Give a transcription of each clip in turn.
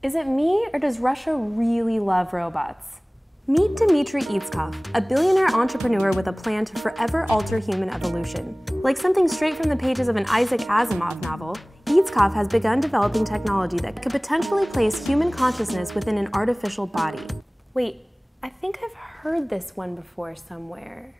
Is it me, or does Russia really love robots? Meet Dmitry Itskov, a billionaire entrepreneur with a plan to forever alter human evolution. Like something straight from the pages of an Isaac Asimov novel, Itskov has begun developing technology that could potentially place human consciousness within an artificial body. Wait, I think I've heard this one before somewhere.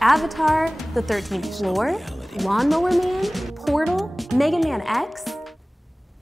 Avatar, The 13th Floor, Lawnmower Man, Portal, Mega Man X?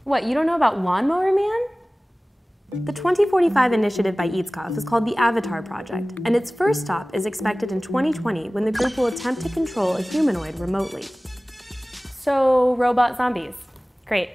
What, you don't know about Lawnmower Man? The 2045 initiative by Itskov is called the Avatar Project, and its first stop is expected in 2020 when the group will attempt to control a humanoid remotely. So, robot zombies. Great.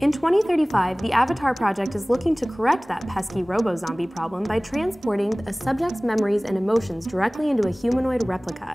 In 2035, the Avatar Project is looking to correct that pesky robo-zombie problem by transporting a subject's memories and emotions directly into a humanoid replica.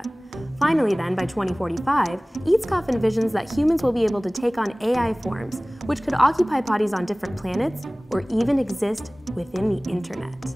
Finally then, by 2045, Itskov envisions that humans will be able to take on AI forms, which could occupy bodies on different planets or even exist within the internet.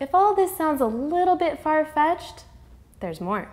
If all this sounds a little bit far-fetched, there's more.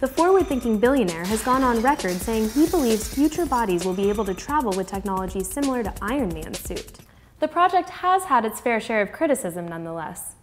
The forward-thinking billionaire has gone on record saying he believes future bodies will be able to travel with technology similar to Iron Man's suit. The project has had its fair share of criticism nonetheless.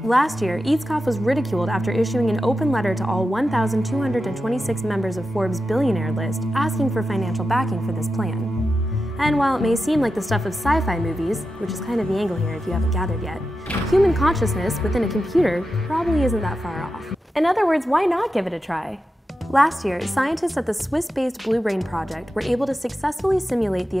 Last year, Itskov was ridiculed after issuing an open letter to all 1,226 members of Forbes' billionaire list asking for financial backing for this plan. And while it may seem like the stuff of sci-fi movies, which is kind of the angle here if you haven't gathered yet, human consciousness within a computer probably isn't that far off. In other words, why not give it a try? Last year, scientists at the Swiss-based Blue Brain project were able to successfully simulate the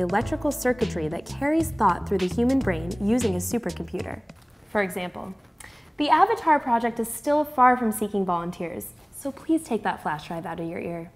electrical circuitry that carries thought through the human brain using a supercomputer. For example, the Avatar project is still far from seeking volunteers, so please take that flash drive out of your ear.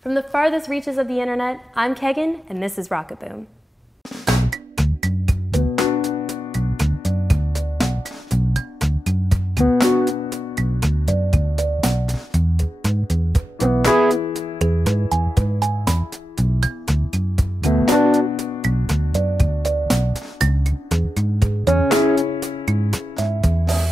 From the farthest reaches of the internet, I'm Kegan, and this is Rocketboom.